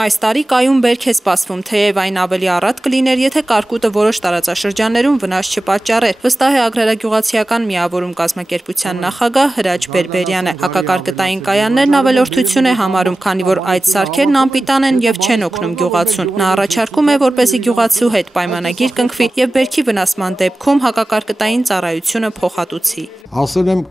Այս տարի կայուն բերք է սպասվում, թեև այն ավելի առատ կլիներ, եթե կարկուտը որոշ տարածաշրջաններում վնաս չպատճառեր, վստահ է Ագրարագյուղացիական միավորում կազմակերպության նախագահ Հրաչ Բերբերյանը։ Հակակարկտային կայաններն ավելորդություն է համարում, քանի որ այդ սարքերն անպիտան են եւ չեն օգնում գյուղացուն։ Նա առաջարկում է, որպեսզի գյուղացու հետ պայմանագիր կնքվի եւ բերքի վնասման դեպքում հակակարկտային ծառայությունը փոխհատուցի։ Ասել եմ,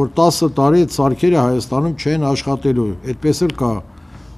որ 10 տարի այդ սարքերը Հայաստանում չեն աշխատելու, այդպես էլ կա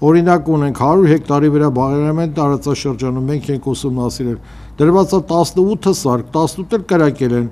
օրինակ ունենք 100 հեկտարի վրա բաղերամեն տարածաշրջանում մենք ենք ուսումնասիրել դրված է 18 սարք 18 էլ կրակել են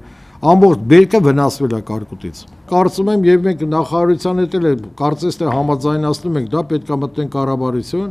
ամբողջ բերքը վնասվել է կարկուտից կարծում եմ եւ մենք նախարարության հետ էլ կարծես թե համաձայնացնում ենք դա պետք է մտնեն կառավարություն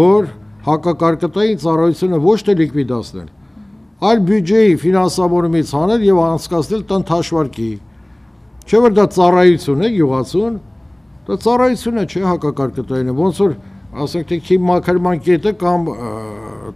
որ հակակարկտային ծառայությունը ոչ թե լիկվիդացնել այլ բյուջեի ֆինանսավորումից հանել եւ անցկացնել տնտաշվարկի չէ որ դա ծառայություն է յուղացուն Դա ծառայություն է, չէ, հակակարկտային։ Ոնց որ ասենք թե քիմ մաքրման կետը կամ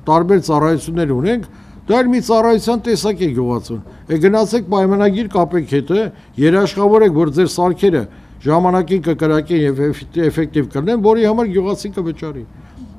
տարբեր ծառայություններ ունենք, դա էլ մի ծառայության տեսակ է գյուղացուն։ Է գնացեք պայմանագիր կապեք հետը, երաշխավորեք, որ ձեր սարքերը ժամանակին կկրակեն եւ էֆեկտիվ կլինեն, որի համար գյուղացին կվճարի։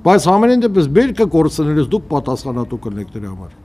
Բայց համենայն դեպս բերքը կորցնելուց դուք պատասխանատու կլինեք դրա համար։